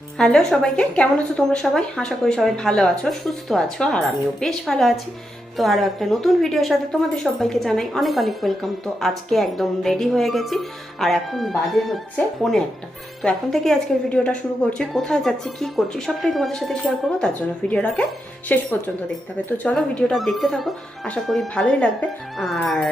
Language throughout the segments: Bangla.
হ্যালো সবাইকে, কেমন আছো তোমরা সবাই? আশা করি সবাই ভালো আছো, সুস্থ আছো, আর আমিও বেশ ভালো আছি। তো আরও একটা নতুন ভিডিওর সাথে তোমাদের সবাইকে জানাই অনেক অনেক ওয়েলকাম তো আজকে একদম রেডি হয়ে গেছি, আর এখন বাজে হচ্ছে পৌনে একটা। তো এখন থেকে আজকের ভিডিওটা শুরু করছি, কোথায় যাচ্ছি, কি করছি, সবটাই তোমাদের সাথে শেয়ার করব, তার জন্য ভিডিওটাকে শেষ পর্যন্ত দেখতে হবে। তো চলো ভিডিওটা দেখতে থাকো, আশা করি ভালোই লাগবে। আর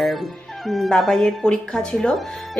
বাবাইয়ের পরীক্ষা ছিল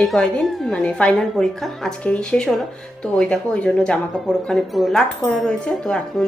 এই কয়দিন মানে ফাইনাল পরীক্ষা, আজকেই শেষ হলো। তো ওই দেখো, ওই জন্য জামা কাপড় ওখানে পুরো লাট করা রয়েছে। তো এখন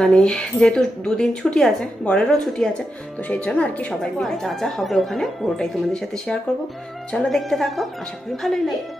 মানে যেহেতু দুদিন ছুটি আছে, বরেরও ছুটি আছে, তো সেই জন্য আর কি সবাই মিলে যা যা হবে ওখানে, পুরোটাই তোমাদের সাথে শেয়ার করব। চলো দেখতে থাকো, আশা করি ভালোই লাগবে।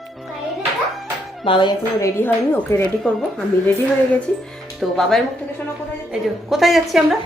বাবাই এখনও রেডি হয়নি, ওকে রেডি করব। আমি রেডি হয়ে গেছি। তো বাবার মুখ থেকে শোনো, কোথায় এই যে, কোথায় যাচ্ছি আমরা?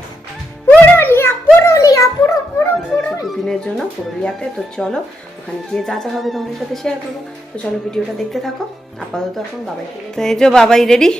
পুরুলিয়া পুরুলিয়া পুরো পুরো আমরা দুদিনের জন্য পুরুলিয়াতে তো চলো ওখানে গিয়ে যা যা হবে তোমাদের সাথে শেয়ার করব। তো চলো ভিডিওটা দেখতে থাকো। আপাতত এখন বাবাইকে তো এই যে বাবাই রেডি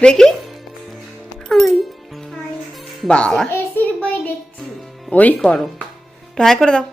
দেখি। বাবা। এসির বই দেখছি। ওই করো। ট্রাই করে দাও।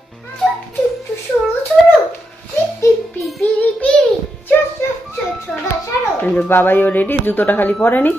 যে বাবাইও রেডি জুতোটা খালি পরেনি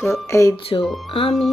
তো এই যে আমি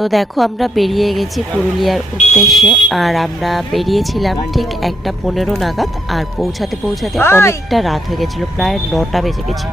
তো দেখো আমরা বেরিয়ে গেছি পুরুলিয়ার উদ্দেশ্যে আর আমরা বেরিয়েছিলাম ঠিক একটা পনেরো নাগাদ আর পৌঁছাতে পৌঁছাতে অনেকটা রাত হয়ে গেছিল প্রায় নটা বেজে গেছিল।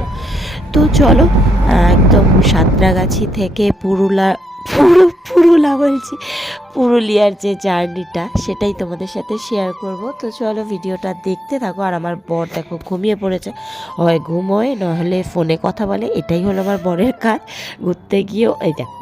তো চলো একদম সাঁতরাগাছি থেকে পুরুলা পুরু পুরুলা বলছি পুরুলিয়ার যে জার্নিটা সেটাই তোমাদের সাথে শেয়ার করব। তো চলো ভিডিওটা দেখতে থাকো আর আমার বর দেখো ঘুমিয়ে পড়েছে। হয় ঘুমোয় নাহলে ফোনে কথা বলে এটাই হলো আমার বরের কাজ। ঘুরতে গিয়েও এই দেখো।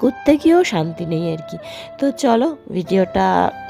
ঘুরতে গিয়েও শান্তি নেই আর কি। তো চলো ভিডিওটা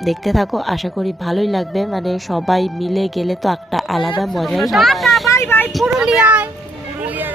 দেখতে থাকো আশা করি ভালোই লাগবে। মানে সবাই মিলে গেলে তো একটা আলাদা মজাই হয়। বাই বাই পুরুলিয়ায়।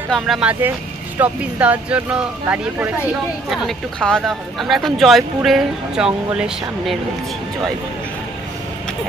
তো আমরা মাঝে স্টপিস দেওয়ার জন্য দাঁড়িয়ে পড়েছি। এখন একটু খাওয়া দাওয়া হবে। আমরা এখন জয়পুরে জঙ্গলের সামনে রয়েছি জয়পুর।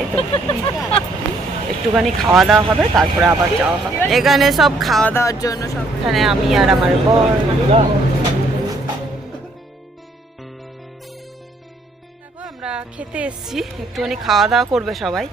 এই তো? একটুখানি খাওয়া দাওয়া হবে তারপরে আবার যাওয়া হবে। এখানে সব খাওয়া দাওয়ার জন্য সবখানে আমি আর আমার বর। আমরা খেতে এসেছি। একটুখানি খাওয়া দাওয়া করবে সবাই।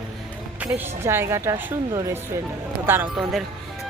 বেশ, জায়গাটা সুন্দর রেস্টুরেন্ট তো দাঁড়াও, তোমাদের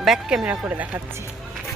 ব্যাক ক্যামেরা করে দেখাচ্ছি।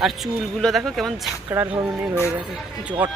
আর চুলগুলো দেখো কেমন ঝাঁকড়া ধরনের হয়ে গেছে জট।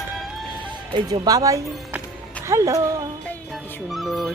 এই যে বাবাই হ্যালো সুন্দর।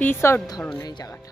রিসর্ট ধরনের জায়গাটা।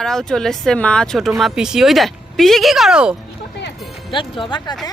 মারাও চলে এসছে মা ছোট মা পিসি। ওই দেখ পিসি কি করো? দেখ জবাটাতে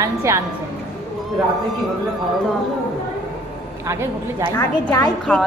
আনছে আনছে। আগে যাই। আগে যাই খাওয়া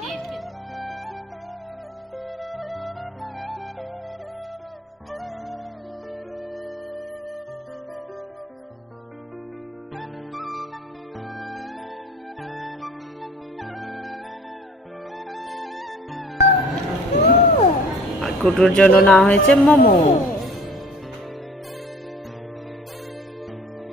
কুটুর জন্য না হয়েছে মোমো।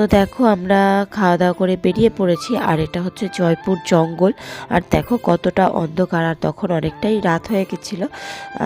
তো দেখো আমরা খাওয়া দাওয়া করে বেরিয়ে পড়েছি আর এটা হচ্ছে জয়পুর জঙ্গল। আর দেখো কতটা অন্ধকার আর তখন অনেকটাই রাত হয়ে গেছিল।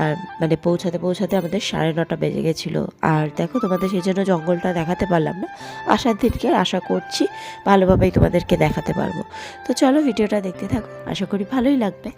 আর মানে পৌঁছাতে পৌঁছাতে আমাদের সাড়ে নটা বেজে গেছিল। আর দেখো তোমাদের সেই জন্য জঙ্গলটা দেখাতে পারলাম না। আসার দিনকে আশা করছি ভালোভাবেই তোমাদেরকে দেখাতে পারব। তো চলো ভিডিওটা দেখতে থাকো আশা করি ভালোই লাগবে।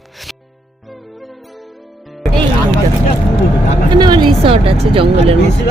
রিসর্ট আছে জঙ্গলের মধ্যে।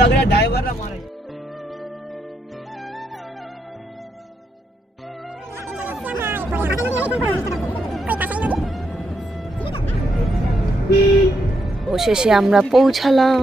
অবশেষে আমরা পৌঁছালাম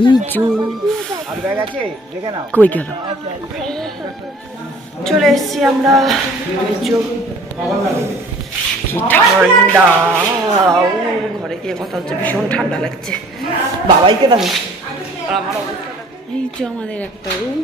এই জু কই গেল? চলে এসেছি আমরা। এই জু। ঠান্ডা। ঘরে গিয়ে কথা হচ্ছে, ভীষণ ঠান্ডা লাগছে। বাবাইকে দেখো আর এই আমাদের একটা রুম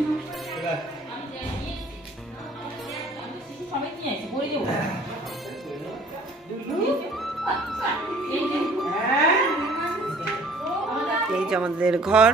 এই যে আমাদের ঘর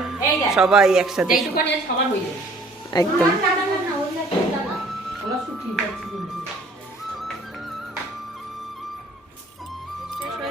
সবাই একসাথে একদম।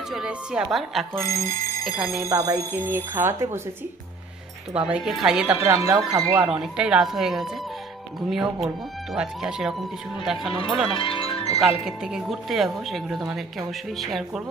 চলে এসেছি আবার। এখন এখানে বাবাইকে নিয়ে খাওয়াতে বসেছি। তো বাবাইকে খাইয়ে তারপরে আমরাও খাব আর অনেকটাই রাত হয়ে গেছে। ঘুমিয়েও পড়ব। তো আজকে আর সেরকম কিছু দেখানো হলো না। তো কালকের থেকে ঘুরতে যাব সেগুলো তোমাদেরকে অবশ্যই শেয়ার করব।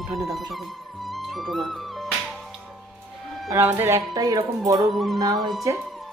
এখানে দেখো সকল ছোটো মা। আর আমাদের একটাই এরকম বড় রুম নেওয়া হয়েছে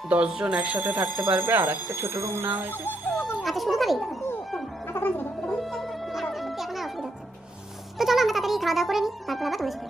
দশজন একসাথে থাকতে পারবে আর একটা ছোট রুম নেওয়া হয়েছে আচ্ছা শুরু করি এখন আর অসুবিধা হচ্ছে না। তো চলো আমরা তাড়াতাড়ি খাওয়া দাওয়া করে নিই তারপর আবার তোমাদের সাথে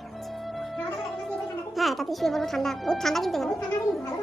হ্যাঁ তাড়াতাড়ি শুয়ে বলব ঠান্ডা বহুত ঠান্ডা কিন্তু এখানে হ্যাঁ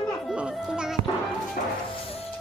কিন্তু আমার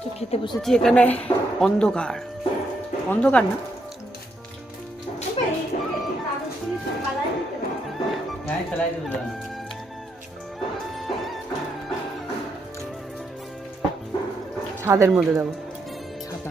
তো খেতে বসেছি এখানে অন্ধকার অন্ধকার না ছাদের মধ্যে দেবো। ছাতা।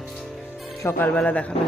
সকালবেলা দেখাবে